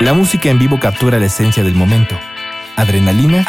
La música en vivo captura la esencia del momento, adrenalina,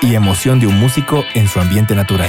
y emoción de un músico en su ambiente natural.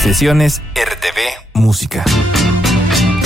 Sesiones RTV Música.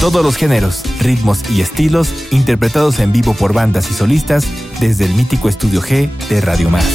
Todos los géneros, ritmos y estilos interpretados en vivo por bandas y solistas desde el mítico Estudio G de Radio Más.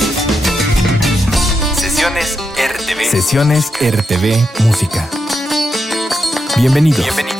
Sesiones RTV. Sesiones RTV Música. Bienvenidos. Bienvenidos.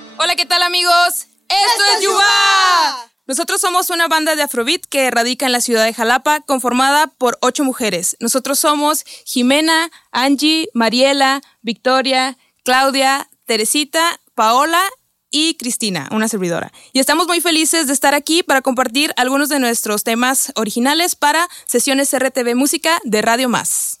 Somos una banda de Afrobeat que radica en la ciudad de Jalapa, conformada por ocho mujeres. Nosotros somos Jimena, Angie, Mariela, Victoria, Claudia, Teresita, Paola y Cristina, una servidora. Y estamos muy felices de estar aquí para compartir algunos de nuestros temas originales para sesiones RTV Música de Radio Más.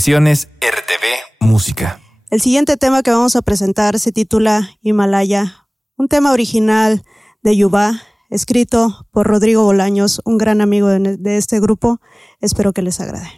RTV Música. El siguiente tema que vamos a presentar se titula Himalaya, un tema original de Yuba, escrito por Rodrigo Bolaños, un gran amigo de, este grupo. Espero que les agrade.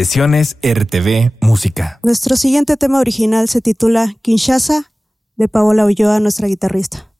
Sesiones RTV Música. Nuestro siguiente tema original se titula Kinshasa de Paola Ulloa, nuestra guitarrista.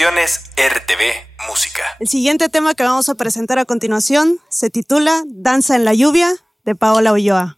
RTV Música. El siguiente tema que vamos a presentar a continuación se titula Danza en la lluvia de Paola Ulloa.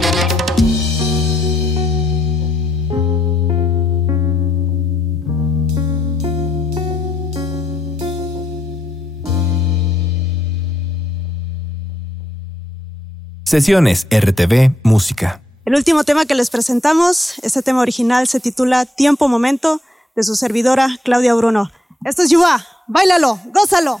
Sesiones RTV Música. El último tema que les presentamos, este tema original se titula Tiempo Momento de su servidora Claudia Bruno. Esto es Yuba, bailalo, gózalo.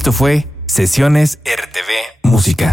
Esto fue Sesiones RTV Música.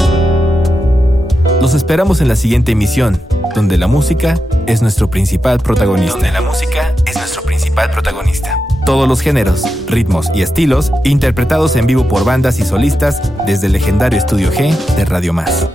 Los esperamos en la siguiente emisión, donde la música es nuestro principal protagonista. Donde la música es nuestro principal protagonista. Todos los géneros, ritmos y estilos interpretados en vivo por bandas y solistas desde el legendario Estudio G de Radio Más.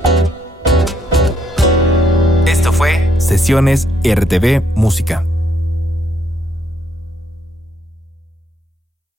Esto fue Sesiones RTV Música.